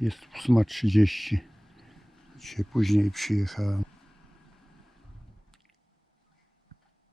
Jest 8.30. Dzisiaj później przyjechałem.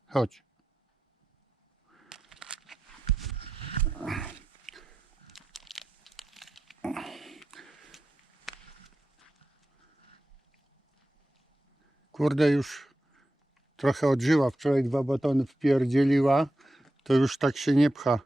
Chodź. Kurde, już trochę odżyła. Wczoraj dwa batony wpierdzieliła, to już tak się nie pcha.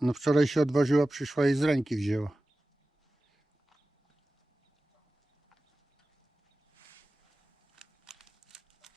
No wczoraj się odważyła, przyszła i z ręki wzięła.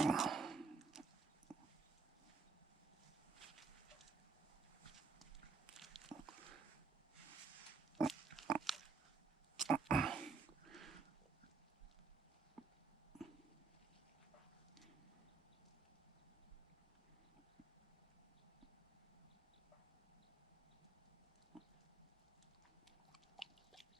Oh.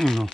No.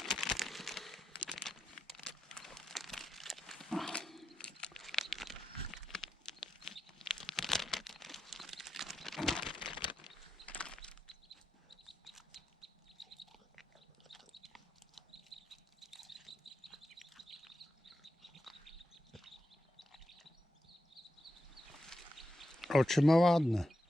Oczy ma ładne.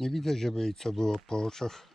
Nie widać, żeby jej co było po oczach.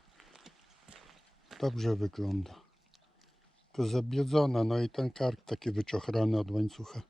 Dobrze wygląda. To zabiedzona, no i ten kark taki wyczochrany od łańcucha.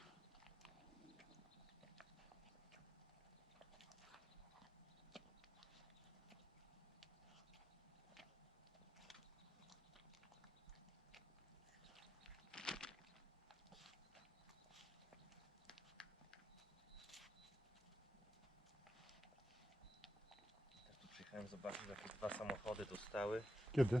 Przyjechałem zobaczyć, jakie dwa samochody tu stały. Kiedy?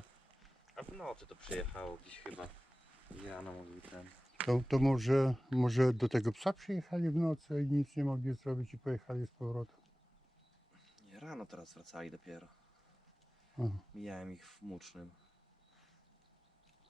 W nocy to przyjechało gdzieś chyba. Rano mówił ten. To, to może, może do tego psa przyjechali w nocy i nic nie mogli zrobić i pojechali z powrotem. Nie, rano teraz wracali dopiero. Aha. Mijałem ich w Mucznym.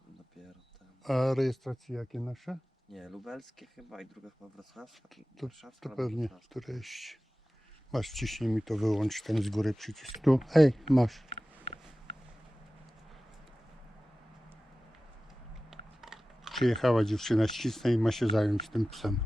Dopiero ten. A rejestracje jakie nasze? Nie, lubelskie chyba i druga chyba wrocławska. To, warszawska to albo pewnie wrocławska. któreś. Masz, ciśnij mi to, wyłącz ten z góry przycisk. Tu, hej, masz. Przyjechała dziewczyna ścisnę i ma się zająć tym psem.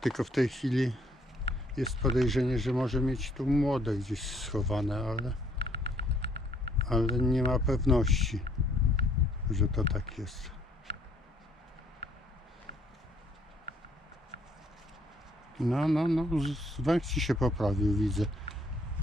Tylko w tej chwili jest podejrzenie, że może mieć tu młode gdzieś schowane, ale, ale nie ma pewności, że to tak jest. No, no, no, z- węch ci się poprawił, widzę.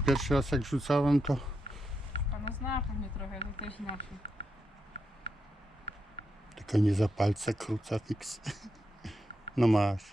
Pierwszy raz jak rzucałem, to Pana pewnie trochę, to też inaczej. Tylko nie za palce kruca fix. No masz.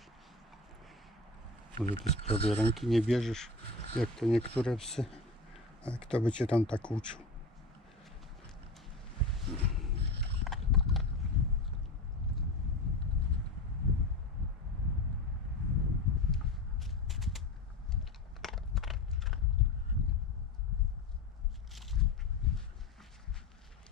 Może ty sprawie ręki nie bierzesz, jak to niektóre psy. A kto by cię tam tak uczył?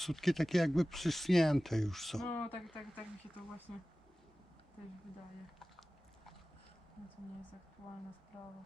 Sutki takie jakby przysnięte już są. No tak, tak, tak mi się to właśnie też wydaje. No to nie jest aktualna sprawa.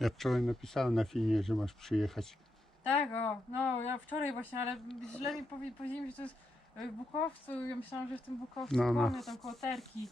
Ja wczoraj napisałem na filmie, że masz przyjechać Tak, o, no ja wczoraj właśnie, ale źle mi powie, powiedzieli że to jest w Bukowcu, ja myślałam, że w tym Bukowcu No, no. no, tam koło Terki.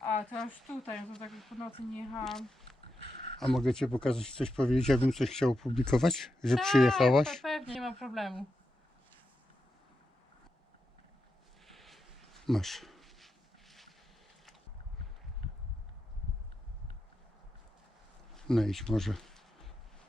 A to aż tutaj, no to tak po nocy nie jechałam. A mogę Cię pokazać coś powiedzieć, jakbym coś chciał opublikować? Że Tak, przyjechałaś? pe- pewnie, nie ma problemu. Masz. No idź może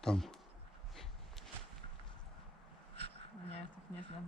tam. Nie, tak nie znam.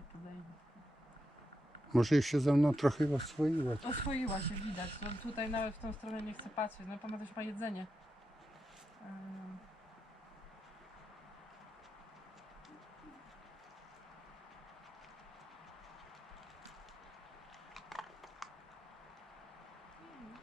Może już się ze mną trochę oswoiła. Oswoiła się, widać. No, tutaj nawet w tą stronę nie chcę patrzeć. No pana też ma jedzenie. Äh, hm.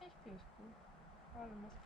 Ich bin es gut. Aber du musst.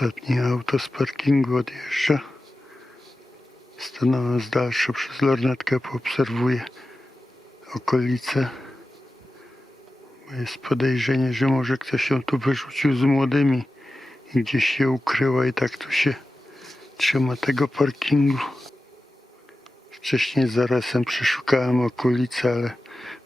Ostatnie auto z parkingu odjeżdża. Stanąłem z dalsza przez lornetkę, poobserwuję okolice. Jest podejrzenie, że może ktoś ją tu wyrzucił z młodymi i gdzieś się ukryła i tak tu się trzyma tego parkingu. Wcześniej zarazem przeszukałem okolice, ale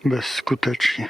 bezskutecznie.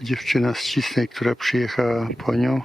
Dziewczyna z Cisnej, która przyjechała po nią,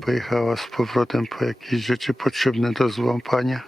pojechała z powrotem po jakieś rzeczy potrzebne do złapania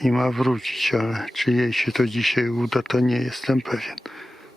i ma wrócić, ale czy jej się to dzisiaj uda, to nie jestem pewien.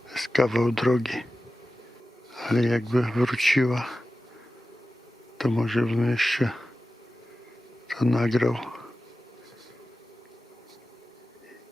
To jest kawał drogi. Ale jakby wróciła, to może bym jeszcze to nagrał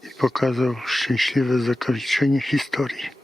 i pokazał szczęśliwe zakończenie historii.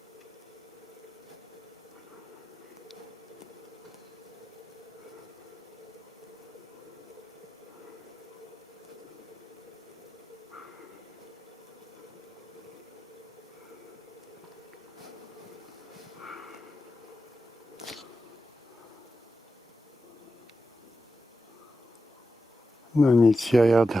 No nic, ja jadę.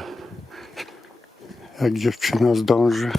Jak dziewczyna zdąży,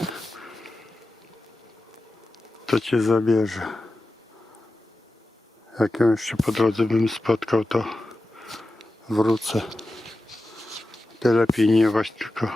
to cię zabierze. Jak ją jeszcze po drodze bym spotkał, to wrócę. Ty lepiej nie właśnie tylko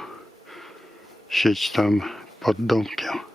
siedź tam pod domkiem.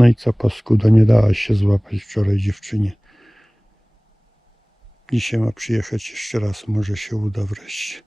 No i co paskudo, nie dałaś się złapać wczoraj dziewczynie. Dzisiaj ma przyjechać jeszcze raz, może się uda wreszcie.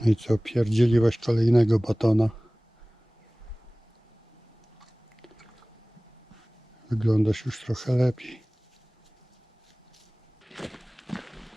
No i co, pierdzieliłaś kolejnego batona. Wyglądasz już trochę lepiej.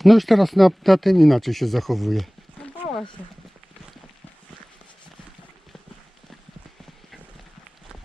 No już teraz na, na tym inaczej się zachowuje. Się.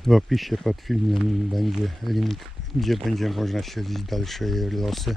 W opisie pod filmem będzie link, gdzie będzie można śledzić dalsze jej losy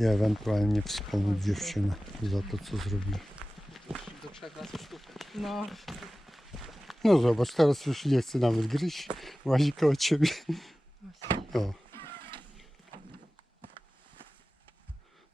i ewentualnie wspomóc dziewczynę za to, co zrobiła. Do trzech razy sztukę. No. No zobacz, teraz już nie chce nawet gryźć, łazi koło ciebie. Właśnie. O.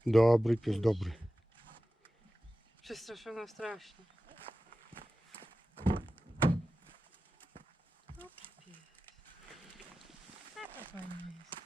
Dobry pies, dobry. Przestraszona strasznie. Dobry pies. Taka fajna jesteś.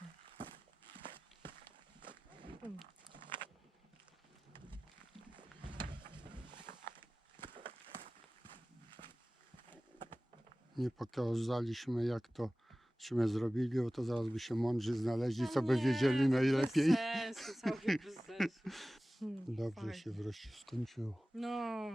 Nie pokazaliśmy jak to śmy zrobili, bo to zaraz by się mądrzy znaleźli, co by wiedzieli najlepiej. Bez sensu, całkiem bez sensu. Hmm, Dobrze fajnie. się wreszcie skończyło. No.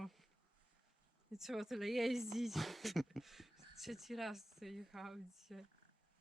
Nie trzeba tyle jeździć. Trzeci raz tutaj jechałem dzisiaj.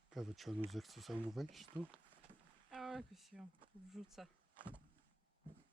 Ciekawe, czy on zechce ze mną wejść tu? A jakoś ją wrzucę.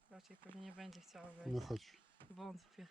Raczej pewnie nie będzie chciała wejść. No chodź. Wątpię.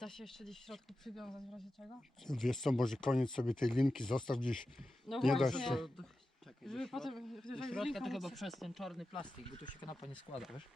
Da się jeszcze gdzieś w środku przywiązać w razie czego? Wiesz co, może koniec sobie tej linki zostaw gdzieś. No Nie da właśnie, się. Do, do, czekaj, żeby do, potem... chociaż do jak środka linką to chyba móc- przez ten czarny plastik, bo tu się kanapa nie składa, wiesz?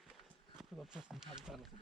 Chyba przez ten czarny plastik.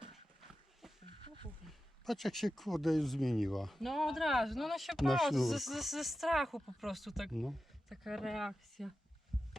Patrz jak się kurde już zmieniła. No od razu, no ona się Na sznur. ze, ze, ze strachu po prostu tak, No, taka reakcja.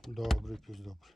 dobry pies, dobry.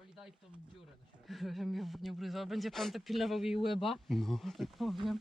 Oli daj tą dziurę na środku. Żeby mnie nie ugryzła. Będzie pan te pilnował jej łeba, No, że tak powiem.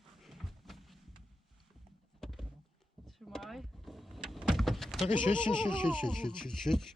Trochę siedź, siedź, siedź, siedź, siedź, siedź, siedź, siedź.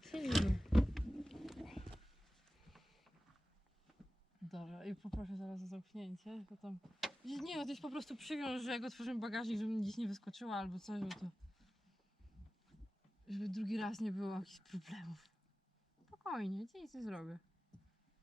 Dobra, i poproszę zaraz o zamknięcie, bo tam... Nie, no gdzieś po prostu przywiąż, że jak otworzymy bagażnik, żeby mi gdzieś nie wyskoczyła albo coś, bo to... Żeby drugi raz nie było jakichś problemów. Spokojnie, ci nic nie zrobię.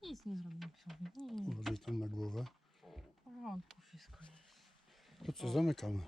Nic nie zrobię sobie. Nie, Może tam na głowę. w porządku wszystko jest. To co, zamykamy.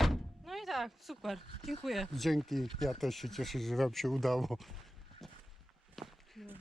No i tak, super, dziękuję. Dzięki, ja też się cieszę, że wam się udało.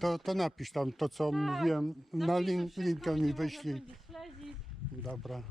To, to napisz tam to, co mówiłem. Na link, linkę mi wyślij. Dobra.